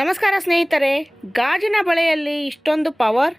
ನಮಸ್ಕಾರ ಸ್ನೇಹಿತರೆ, ಗಾಜಿನ ಬಳೆಯಲ್ಲಿ ಇಷ್ಟೊಂದು ಪವರ್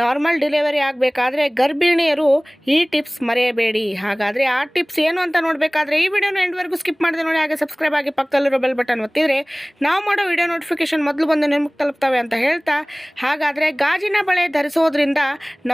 ನಾರ್ಮಲ್ ಡೆಲಿವರಿ ಆಗಬೇಕಾದ್ರೆ ಗರ್ಭಿಣಿಯರು ಈ ಟಿಪ್ಸ್ ಮರೆಯಬೇಡಿ. ಹಾಗಾದರೆ ಆ ಟಿಪ್ಸ್ ಏನು ಅಂತ ನೋಡಬೇಕಾದ್ರೆ ಈ ವಿಡಿಯೋನ ಎಂಡ್ವರೆಗೂ ಸ್ಕಿಪ್ ಮಾಡಿದೆ ನೋಡಿ, ಹಾಗೆ ಸಬ್ಸ್ಕ್ರೈಬ್ ಆಗಿ ಪಕ್ಕದಲ್ಲಿರೋ ಬೆಲ್ ಬಟನ್ ಒತ್ತಿದರೆ ನಾವು ಮಾಡೋ ವಿಡಿಯೋ ನೋಟಿಫಿಕೇಶನ್ ಮೊದಲು ಬಂದು ನಿಮಗೆ ತಲುಪ್ತವೆ ಅಂತ ಹೇಳ್ತಾ, ಹಾಗಾದರೆ ಗಾಜಿನ ಬಳೆ ಧರಿಸೋದ್ರಿಂದ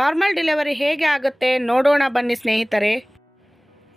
ನಾರ್ಮಲ್ ಡೆಲಿವರಿ ಹೇಗೆ ಆಗುತ್ತೆ ನೋಡೋಣ ಬನ್ನಿ ಸ್ನೇಹಿತರೆ.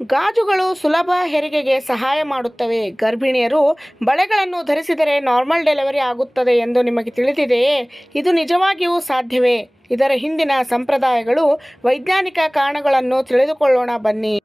ಗಾಜುಗಳು ಸುಲಭ ಹೆರಿಗೆಗೆ ಸಹಾಯ ಮಾಡುತ್ತವೆ. ಗರ್ಭಿಣಿಯರು ಬಳೆಗಳನ್ನು ಧರಿಸಿದರೆ ನಾರ್ಮಲ್ ಡೆಲಿವರಿ ಆಗುತ್ತದೆ ಎಂದು ನಿಮಗೆ ತಿಳಿದಿದೆಯೇ? ಇದು ನಿಜವಾಗಿಯೂ ಸಾಧ್ಯವೇ? ಇದರ ಹಿಂದಿನ ಸಂಪ್ರದಾಯಗಳು ವೈಜ್ಞಾನಿಕ ಕಾರಣಗಳನ್ನು ತಿಳಿದುಕೊಳ್ಳೋಣ ಬನ್ನಿ.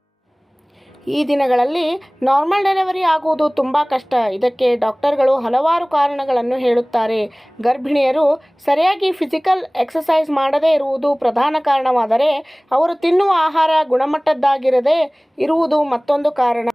ಈ ದಿನಗಳಲ್ಲಿ ನಾರ್ಮಲ್ ಡೆಲಿವರಿ ಆಗುವುದು ತುಂಬ ಕಷ್ಟ. ಇದಕ್ಕೆ ಡಾಕ್ಟರ್ಗಳು ಹಲವಾರು ಕಾರಣಗಳನ್ನು ಹೇಳುತ್ತಾರೆ. ಗರ್ಭಿಣಿಯರು ಸರಿಯಾಗಿ ಫಿಸಿಕಲ್ ಎಕ್ಸಸೈಸ್ ಮಾಡದೇ ಇರುವುದು ಪ್ರಧಾನ ಕಾರಣವಾದರೆ ಅವರು ತಿನ್ನುವ ಆಹಾರ ಗುಣಮಟ್ಟದ್ದಾಗಿರದೇ ಇರುವುದು ಮತ್ತೊಂದು ಕಾರಣ.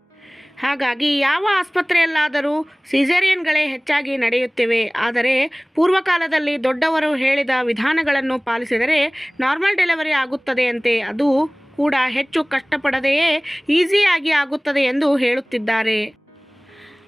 ಹಾಗಾಗಿ ಯಾವ ಆಸ್ಪತ್ರೆಯಲ್ಲಾದರೂ ಸಿಸೇರಿಯನ್ಗಳೇ ಹೆಚ್ಚಾಗಿ ನಡೆಯುತ್ತಿವೆ. ಆದರೆ ಪೂರ್ವಕಾಲದಲ್ಲಿ ದೊಡ್ಡವರು ಹೇಳಿದ ವಿಧಾನಗಳನ್ನು ಪಾಲಿಸಿದರೆ ನಾರ್ಮಲ್ ಡೆಲಿವರಿ ಆಗುತ್ತದೆಯಂತೆ. ಅದು ಕೂಡ ಹೆಚ್ಚು ಕಷ್ಟಪಡದೆಯೇ ಈಸಿಯಾಗಿ ಆಗುತ್ತದೆ ಎಂದು ಹೇಳುತ್ತಿದ್ದಾರೆ.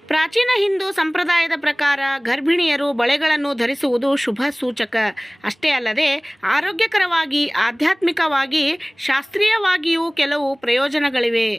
ಪ್ರಾಚೀನ ಹಿಂದೂ ಸಂಪ್ರದಾಯದ ಪ್ರಕಾರ ಗರ್ಭಿಣಿಯರು ಬಳೆಗಳನ್ನು ಧರಿಸುವುದು ಶುಭ ಸೂಚಕ. ಅಷ್ಟೇ ಅಲ್ಲದೆ ಆರೋಗ್ಯಕರವಾಗಿ, ಆಧ್ಯಾತ್ಮಿಕವಾಗಿ, ಶಾಸ್ತ್ರೀಯವಾಗಿಯೂ ಕೆಲವು ಪ್ರಯೋಜನಗಳಿವೆ.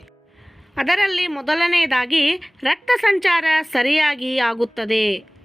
ಅದರಲ್ಲಿ ಮೊದಲನೆಯದಾಗಿ ರಕ್ತ ಸಂಚಾರ ಸರಿಯಾಗಿ ಆಗುತ್ತದೆ.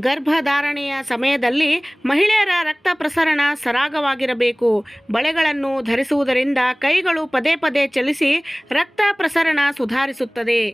ಗರ್ಭಧಾರಣೆಯ ಸಮಯದಲ್ಲಿ ಮಹಿಳೆಯರ ರಕ್ತ ಪ್ರಸರಣ ಸರಾಗವಾಗಿರಬೇಕು. ಬಳೆಗಳನ್ನು ಧರಿಸುವುದರಿಂದ ಕೈಗಳು ಪದೇ ಪದೇ ಚಲಿಸಿ ರಕ್ತ ಪ್ರಸರಣ ಸುಧಾರಿಸುತ್ತದೆ.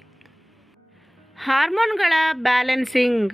ಹಾರ್ಮೋನ್ಗಳ ಬ್ಯಾಲೆನ್ಸಿಂಗ್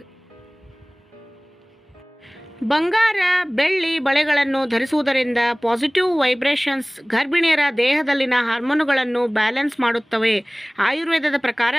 ಬಂಗಾರ, ಬೆಳ್ಳಿ ಬಳೆಗಳನ್ನು ಧರಿಸುವುದರಿಂದ ಪಾಸಿಟಿವ್ ವೈಬ್ರೇಷನ್ಸ್ ಗರ್ಭಿಣಿಯರ ದೇಹದಲ್ಲಿನ ಹಾರ್ಮೋನುಗಳನ್ನು ಬ್ಯಾಲೆನ್ಸ್ ಮಾಡುತ್ತವೆ. ಆಯುರ್ವೇದದ ಪ್ರಕಾರ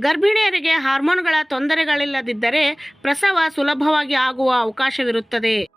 ಗರ್ಭಿಣಿಯರಿಗೆ ಹಾರ್ಮೋನುಗಳ ತೊಂದರೆಗಳಿಲ್ಲದಿದ್ದರೆ ಪ್ರಸವ ಸುಲಭವಾಗಿ ಆಗುವ ಅವಕಾಶವಿರುತ್ತದೆ.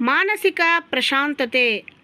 ಮಾನಸಿಕ ಪ್ರಶಾಂತತೆ.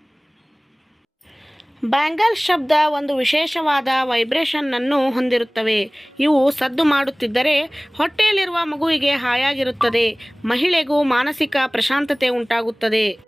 ಬ್ಯಾಂಗಲ್ ಶಬ್ದ ಒಂದು ವಿಶೇಷವಾದ ವೈಬ್ರೇಷನ್ನನ್ನು ಹೊಂದಿರುತ್ತವೆ. ಇವು ಸದ್ದು ಮಾಡುತ್ತಿದ್ದರೆ ಹೊಟ್ಟೆಯಲ್ಲಿರುವ ಮಗುವಿಗೆ ಹಾಯಾಗಿರುತ್ತದೆ. ಮಹಿಳೆಗೂ ಮಾನಸಿಕ ಪ್ರಶಾಂತತೆ ಉಂಟಾಗುತ್ತದೆ.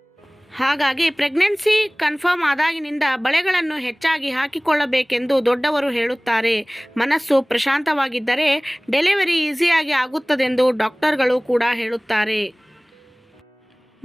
ಹಾಗಾಗಿ ಪ್ರೆಗ್ನೆನ್ಸಿ ಕನ್ಫರ್ಮ್ ಆದಾಗಿನಿಂದ ಬಳೆಗಳನ್ನು ಹೆಚ್ಚಾಗಿ ಹಾಕಿಕೊಳ್ಳಬೇಕೆಂದು ದೊಡ್ಡವರು ಹೇಳುತ್ತಾರೆ. ಮನಸ್ಸು ಪ್ರಶಾಂತವಾಗಿದ್ದರೆ ಡೆಲಿವರಿ ಈಸಿಯಾಗಿ ಆಗುತ್ತದೆಂದು ಡಾಕ್ಟರ್ಗಳು ಕೂಡ ಹೇಳುತ್ತಾರೆ.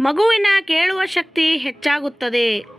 ಮಗುವಿನ ಕೇಳುವ ಶಕ್ತಿ ಹೆಚ್ಚಾಗುತ್ತದೆ.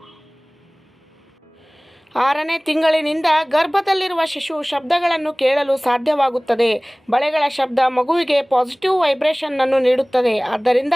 ಆರನೇ ತಿಂಗಳಿನಿಂದ ಗರ್ಭದಲ್ಲಿರುವ ಶಿಶು ಶಬ್ದಗಳನ್ನು ಕೇಳಲು ಸಾಧ್ಯವಾಗುತ್ತದೆ. ಬಳೆಗಳ ಶಬ್ದ ಮಗುವಿಗೆ ಪಾಸಿಟಿವ್ ವೈಬ್ರೇಷನ್ನನ್ನು ನೀಡುತ್ತದೆ. ಆದ್ದರಿಂದ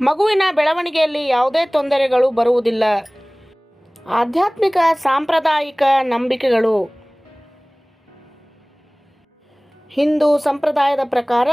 ಮಗುವಿನ ಬೆಳವಣಿಗೆಯಲ್ಲಿ ಯಾವುದೇ ತೊಂದರೆಗಳು ಬರುವುದಿಲ್ಲ. ಆಧ್ಯಾತ್ಮಿಕ ಸಾಂಪ್ರದಾಯಿಕ ನಂಬಿಕೆಗಳು. ಹಿಂದೂ ಸಂಪ್ರದಾಯದ ಪ್ರಕಾರ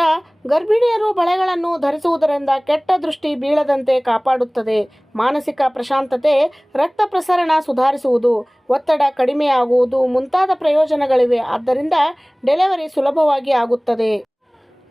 ಗರ್ಭಿಣಿಯರು ಬಳೆಗಳನ್ನು ಧರಿಸುವುದರಿಂದ ಕೆಟ್ಟ ದೃಷ್ಟಿ ಬೀಳದಂತೆ ಕಾಪಾಡುತ್ತದೆ. ಮಾನಸಿಕ ಪ್ರಶಾಂತತೆ, ರಕ್ತ ಪ್ರಸರಣ ಸುಧಾರಿಸುವುದು, ಒತ್ತಡ ಕಡಿಮೆಯಾಗುವುದು ಮುಂತಾದ ಪ್ರಯೋಜನಗಳಿವೆ. ಆದ್ದರಿಂದ ಡೆಲಿವರಿ ಸುಲಭವಾಗಿ ಆಗುತ್ತದೆ.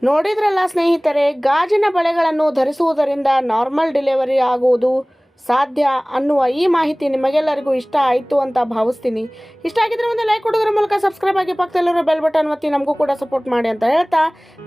ನೋಡಿದ್ರಲ್ಲ ಸ್ನೇಹಿತರೆ, ಗಾಜಿನ ಬಳೆಗಳನ್ನು ಧರಿಸುವುದರಿಂದ ನಾರ್ಮಲ್ ಡೆಲಿವರಿ ಆಗುವುದು ಸಾಧ್ಯ ಅನ್ನುವ ಈ ಮಾಹಿತಿ ನಿಮಗೆಲ್ಲರಿಗೂ ಇಷ್ಟ ಆಯಿತು ಅಂತ ಭಾವಿಸ್ತೀನಿ. ಇಷ್ಟ ಆಗಿದ್ರೆ ಒಂದು ಲೈಕ್ ಕೊಡೋದ್ರ ಮೂಲಕ ಸಬ್ಸ್ಕ್ರೈಬ್ ಆಗಿ ಪಕ್ಕದಲ್ಲಿರೋ ಬೆಲ್ ಬಟನ್ ಒತ್ತಿ ನಮಗೂ ಕೂಡ ಸಪೋರ್ಟ್ ಮಾಡಿ ಅಂತ ಹೇಳ್ತಾ,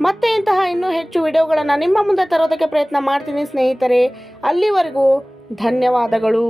ಮತ್ತೆ ಇಂತಹ ಇನ್ನೂ ಹೆಚ್ಚು ವಿಡಿಯೋಗಳನ್ನು ನಿಮ್ಮ ಮುಂದೆ ತರೋದಕ್ಕೆ ಪ್ರಯತ್ನ ಮಾಡ್ತೀನಿ ಸ್ನೇಹಿತರೆ. ಅಲ್ಲಿವರೆಗೂ ಧನ್ಯವಾದಗಳು.